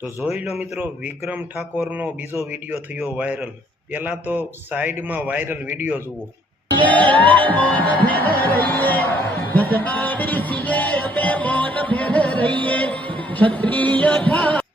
તો જોઈ લો મિત્રો, વિક્રમ ઠાકોરનો બીજો વીડિયો થયો વાયરલ પહેલાં તો સાઈડમાં વાયરલ વીડિયો જુઓ.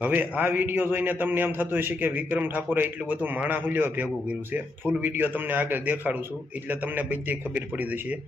હવે આ વીડિયો જોઈને તમને એમ થતું હશે કે વિક્રમ ઠાકોરે એટલું બધું માણા હુલ્યો ભેગું કર્યું છે. ફૂલ વીડિયો તમને આગળ દેખાડું છું. એટલે તમને બધી ખબર પડી જશે.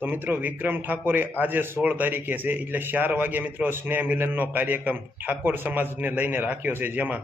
તો મિત્રો વિક્રમ ઠાકોરે આજે સોળ તારીખે છે, એટલે ચાર વાગે મિત્રો સ્નેહ મિલનનો કાર્યક્રમ ઠાકોર સમાજને લઈને રાખ્યો છે, જેમાં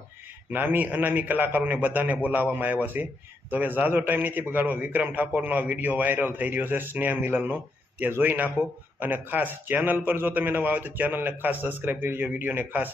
નામી અનામી કલાકારોને બધાને બોલાવવામાં આવ્યા છે. તો હવે ઝાઝો ટાઈમ નથી બગાડવો, વિક્રમ ઠાકોરનો આ વીડિયો વાયરલ થઈ રહ્યો છે સ્નેહ મિલનનો તે જોઈ નાખો અને ખાસ ચેનલ પર જો તમે નવા આવે તો ચેનલને ખાસ સબસ્ક્રાઈબ કરી લો વિડીયોને ખાસ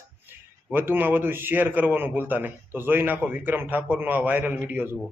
વધુમાં વધુ શેર કરવાનું ભૂલતા નહીં. તો જોઈ નાખો વિક્રમ ઠાકોરનો આ વાયરલ વીડિયો જુઓ.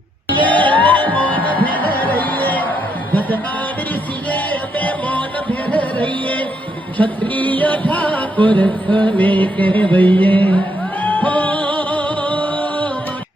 ક્ષત્રિય ઠાકોર તમે કહેવૈયે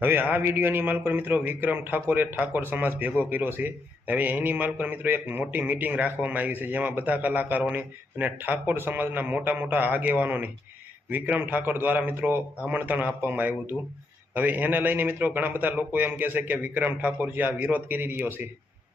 હવે આ વિડીયોની માલકોર મિત્રો વિક્રમ ઠાકોરે ઠાકોર સમાજ ભેગો કર્યો છે. હવે એની માલકોર મિત્રો એક મોટી મિટિંગ રાખવામાં આવી છે, જેમાં બધા કલાકારોને અને ઠાકોર સમાજના મોટા મોટા આગેવાનોને વિક્રમ ઠાકોર દ્વારા મિત્રો આમંત્રણ આપવામાં આવ્યું હતું. હવે એને લઈને મિત્રો ઘણા બધા લોકો એમ કહે કે વિક્રમ ઠાકોર જે આ વિરોધ કરી રહ્યો છે.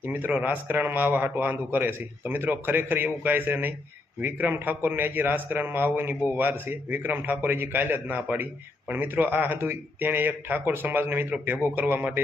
એ મિત્રો રાજકારણમાં આવા હાટું આંધું કરે છે. તો મિત્રો ખરેખર એવું કાંઈ છે નહીં. વિક્રમ ઠાકોરને હજી રાજકારણમાં આવવાની બહુ વાર છે. વિક્રમ ઠાકોરે હજી કાલે જ ના પાડી. પણ મિત્રો, આ હતું તેણે એક ઠાકોર સમાજને મિત્રો ભેગો કરવા માટે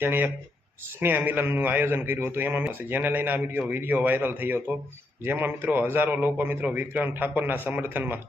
તેણે એક સ્નેહ મિલનનું આયોજન કર્યું હતું. એમાં જેને લઈને આ વીડિયો વીડિયો વાયરલ થયો હતો, જેમાં મિત્રો હજારો લોકો મિત્રો વિક્રમ ઠાકોરના સમર્થનમાં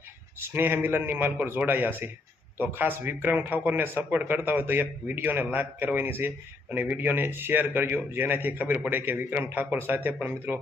સ્નેહ મિલનની માલ જોડાયા છે. તો ખાસ વિક્રમ ઠાકોરને સપોર્ટ કરતા હોય તો એક વિડીયોને લાઈક કરવાની છે અને વિડીયોને શેર કરજો. જેનાથી ખબર પડે કે વિક્રમ ઠાકોર સાથે પણ મિત્રો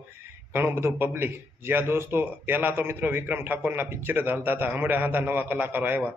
ઘણું બધું પબ્લિક જ્યાં દોસ્તો, પહેલાં તો મિત્રો વિક્રમ ઠાકોરના પિક્ચર જ હાલતા હતા. હમણાં હતા નવા કલાકારો આવ્યા.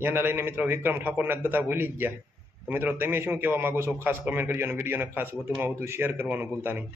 એના લઈને મિત્રો વિક્રમ ઠાકોરને બધા ભૂલી જ ગયા. તો મિત્રો, તમે શું કહેવા માંગો છો? ખાસ કમેન્ટ કરજો અને વિડીયોને ખાસ વધુમાં વધુ શેર કરવાનું ભૂલતા નહીં.